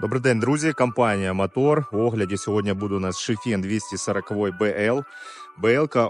Добрий день, друзі. Компанія Мотор. В огляді сьогодні буде у нас Шифін 240 BL. Е,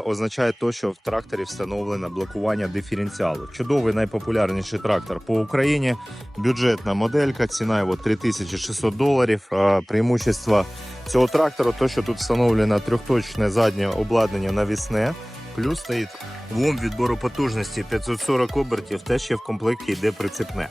означає то, що в тракторі встановлено блокування диференціалу. Чудовий найпопулярніший трактор по Україні. Бюджетна моделька, ціна його 3600 доларів. Е, преимущество цього трактора то, що тут встановлено трьохточне заднє обладнання навісне. Плюс стоїть вом відбору потужності 540 обертів, те ще в комплекті йде прицепне.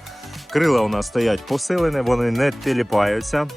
Крила у нас стоять посилені, вони не теліпаються.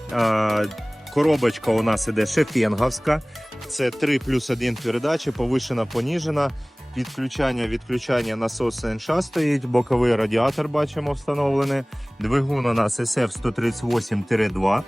Коробочка у нас іде шефенговська. Це 3 плюс 1 передачі, повишена, поніжена. Підключання, відключання насосу НШ стоїть, боковий радіатор бачимо встановлений. Двигун у нас SF 138-2.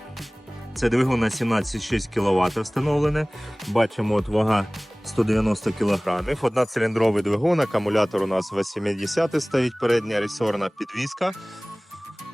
Це двигун на 17,6 кВт встановлений. Бачимо, от вага 190 кг. Одноциліндровий двигун, акумулятор у нас 80 стоїть, передня ресорна підвіска.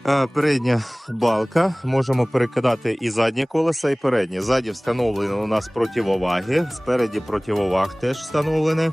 Е, Передня балка. Можемо перекидати і заднє колесо, і переднє. Ззаді встановлено у нас противоваги, спереді противоваг теж встановлені.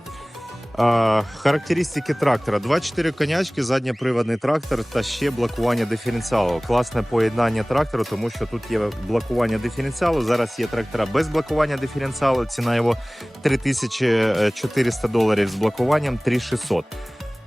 А, характеристики трактора: 24 конячки, задньоприводний трактор та ще блокування диференціалу. Класне поєднання трактора, тому що тут є блокування диференціалу. Зараз є трактора без блокування диференціалу. Ціна його 3400 доларів з блокуванням 3600.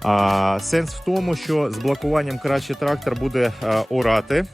А, сенс в тому, що з блокуванням краще трактор буде а, орати.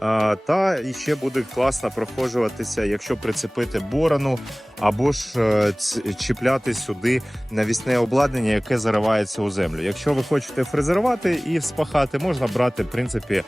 А, та ще буде класно проходжуватися, якщо прицепити борону або ж е, чіпляти сюди навісне обладнання, яке заривається у землю. Якщо ви хочете фрезерувати і вспахати, можна брати в принципі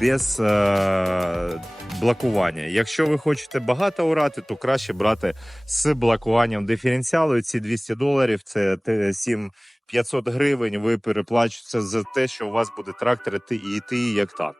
без е, блокування. Якщо ви хочете багато орати, то краще брати з блокуванням диференціалу. Ці 200 доларів це 7 500 гривень. Ви переплачуєте за те, що у вас буде трактор і йти як так.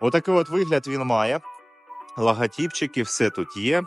Отакий от вигляд він має. Логотипчики, все тут є.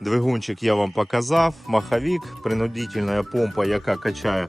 Двигунчик я вам показав, маховик, принудительна помпа, яка качає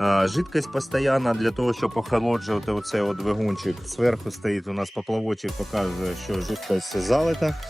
е, жидкость постійно для того, щоб охолоджувати оцей от двигунчик. Зверху стоїть у нас поплавочок, показує, що жидкость залита.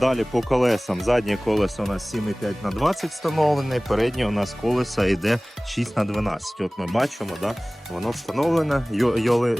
Далі по колесам. Заднє колесо у нас 7,5 на 20 встановлене, переднє у нас колесо йде 6 на 12. От ми бачимо, да? воно встановлене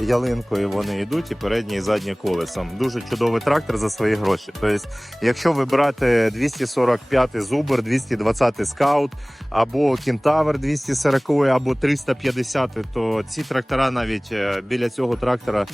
ялинкою. Вони йдуть і переднє і заднє колесо. Дуже чудовий трактор за свої гроші. Тобто, якщо ви берете 245 Зубр, 220 скаут або Кентавр 240 або 350, то ці трактора навіть е, біля цього трактора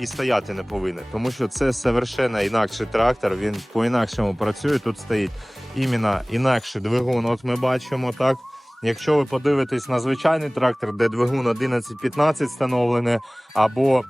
і стояти не повинен, тому що це совершенно інакший трактор. Він по-інакшому працює. Тут стоїть іменно інакший двигун. От ми бачимо так. Якщо ви подивитесь на звичайний трактор, де двигун 11-15 встановлений, або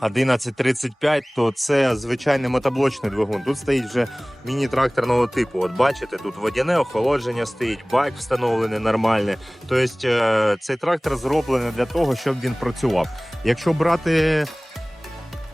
1135, то це звичайний мотоблочний двигун. Тут стоїть вже міні-тракторного типу. От бачите, тут водяне охолодження стоїть, байк встановлений нормальний. Тобто е, цей трактор зроблений для того, щоб він працював. Якщо брати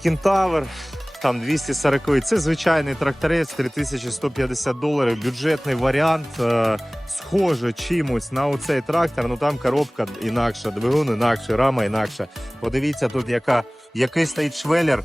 кентавр, там 240 це звичайний тракторець, 3150 доларів, бюджетний варіант, е, схоже чимось на оцей трактор. Ну там коробка інакша, двигун інакше, рама інакша. Подивіться тут, яка, який стоїть швелер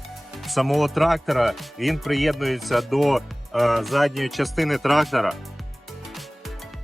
самого трактора. Він приєднується до е, задньої частини трактора.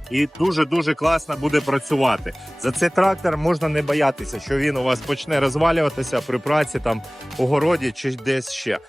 І дуже-дуже класно буде працювати. За цей трактор можна не боятися, що він у вас почне розвалюватися при праці там у городі чи десь ще.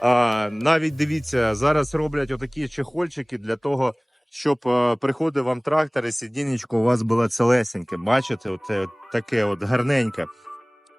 А, навіть дивіться, зараз роблять отакі чехольчики для того, щоб е, приходив вам трактор і сидінечко у вас було целесеньке. Бачите, от, е, таке от гарненьке.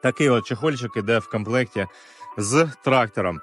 Такий от чехольчик іде в комплекті з трактором.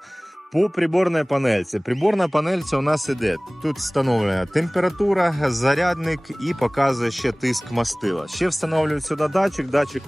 По приборній панельці. Приборна панель це у нас іде. Тут встановлена температура, зарядник і показує ще тиск мастила. Ще встановлюють сюди датчик. Датчик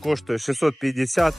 коштує 650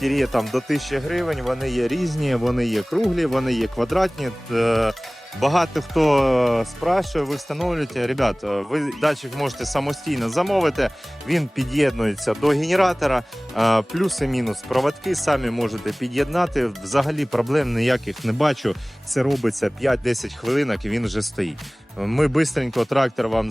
тірі там до 1000 гривень. Вони є різні, вони є круглі, вони є квадратні. Е, Багато хто спрашує, ви встановлюєте. Ребят, ви датчик можете самостійно замовити. Він під'єднується до генератора. Е, Плюс і мінус проводки самі можете під'єднати. Взагалі проблем ніяких не бачу. Це робиться 5-10 хвилинок і він вже стоїть. Ми бистренько трактор вам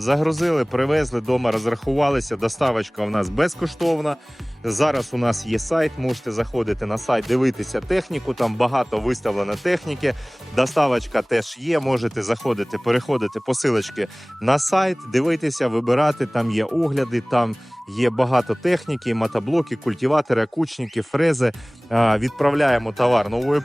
загрузили, привезли, дома розрахувалися. Доставочка у нас безкоштовна. Зараз у нас є сайт, можете заходити на сайт, дивитися техніку. Там багато виставлено техніки. Доставочка теж є. Можете заходити, переходити посилочки на сайт, дивитися, вибирати. Там є огляди, там Є багато техніки, мотоблоки, культиватори, окучники, фрези. Відправляємо товар новою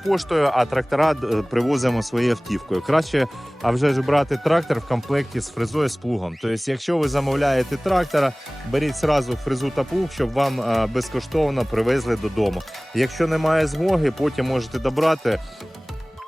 поштою, а трактора е, привозимо своєю автівкою. Краще, а вже ж брати трактор в комплекті з фрезою з плугом. Тобто, якщо ви замовляєте трактора, беріть сразу фрезу та плуг, щоб вам а, безкоштовно привезли додому. Якщо немає змоги, потім можете добрати,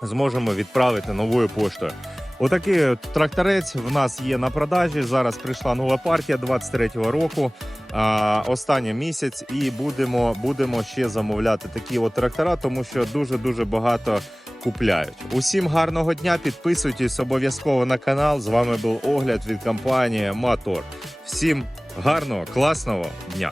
зможемо відправити новою поштою. Отакий от тракторець в нас є на продажі. Зараз прийшла нова партія 23-го року. А, останній місяць, і будемо, будемо ще замовляти такі от трактора, тому що дуже дуже багато купляють. Усім гарного дня! Підписуйтесь обов'язково на канал. З вами був огляд від компанії Мотор. Всім гарного, класного дня!